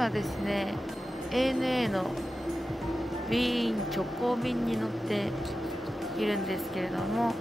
今ですね ANA のウィーン直行便に乗っているんですけれども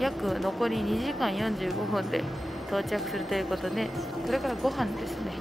約残り2時間45分で到着するということでこれからご飯ですね。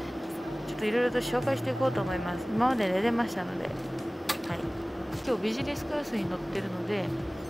ちょっといろいろと紹介していこうと思います。今まで寝れましたのではい。今日ビジネスクラスに乗ってるので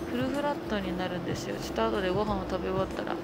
フルフラットになるんですよ。ちょっと後でご飯を食べ終わったらま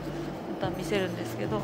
た見せるんですけど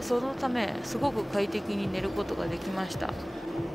そのためすごく快適に寝ることができました。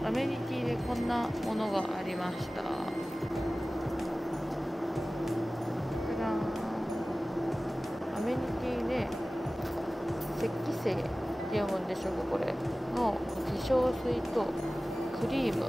アメニティでこんなものがありました。アメニティで石器製って読むんでしょうかこれ。の化粧水とクリーム。あ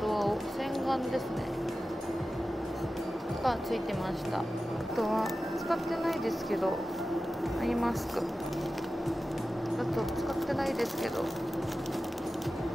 とは洗顔ですね。がついてました。あとは使ってないですけどアイマスク。と使ってないですけど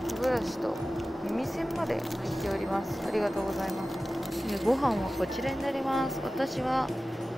歯ブラシと耳栓まで入っております。ありがとうございます。ご飯はこちらになります。私は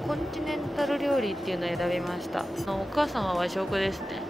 コンチネンタル料理っていうのを選びました。お母様は和食ですね。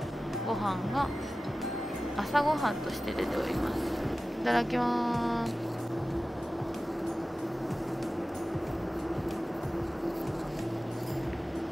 ご飯が朝ごはんとして出ております。いただきます。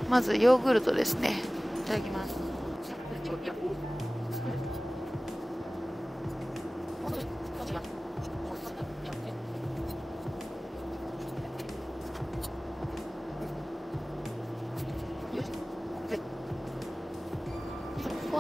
まずヨーグルトですね。いただきます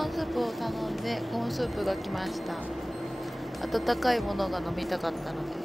ーンスープを頼んでコーンスープが来ました。温かいものが飲みたかったので。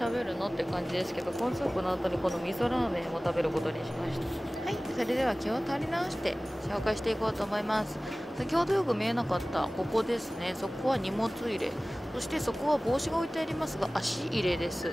食べるのって感じですけどコーンスープの後にこの味噌ラーメンも食べることにしました。はいそれでは気を取り直して紹介していこうと思います。先ほどよく見えなかったここですね。そこは荷物入れ。そしてそこは帽子が置いてありますが足入れです、え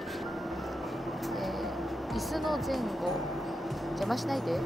ー、椅子の前後邪魔しないで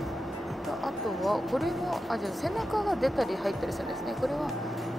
あとはこれもあじゃ背中が出たり入ったりするんですね。これは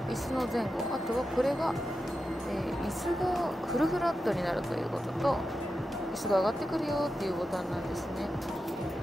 椅子の前後。あとはこれが、えー、椅子がフルフラットになるということと椅子が上がってくるよっていうボタンなんですね。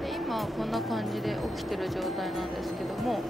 で今こんな感じで起きてる状態なんですけども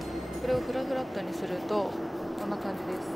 これをフラフラットにするとこんな感じです。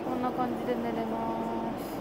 こんな感じで寝れます。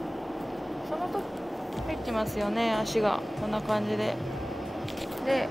その時入ってますよね足が。こんな感じで。で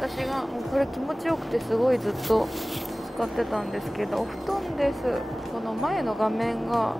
私がもうこれ気持ちよくてすごいずっと使ってたんですけどお布団です。この前の画面が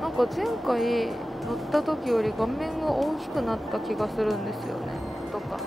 なんか前回乗った時より画面が大きくなった気がするんですよね。とか。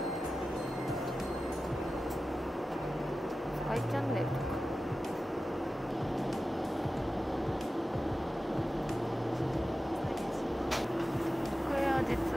i チャンネルとか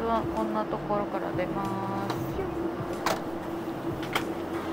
はこんなところから出ます。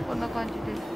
こんな感じです。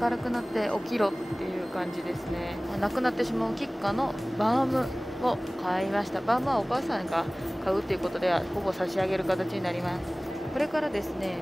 明るくなって起きろっていう感じですね。なくなってしまうキッカのバームを買いました。バームはお母さんが買うっていうことではほぼ差し上げる形になります。これからですね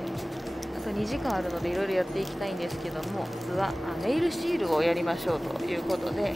あと2時間あるのでいろいろやっていきたいんですけどもまずはネイルシールをやりましょうということで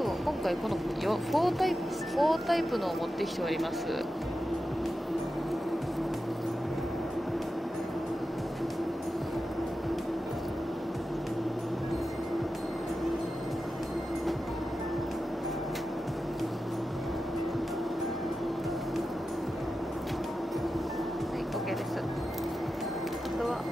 今回この4タイプ4タイプのを持ってきております。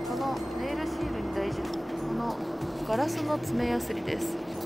このネイルシールに大事なこのガラスの爪やすりです。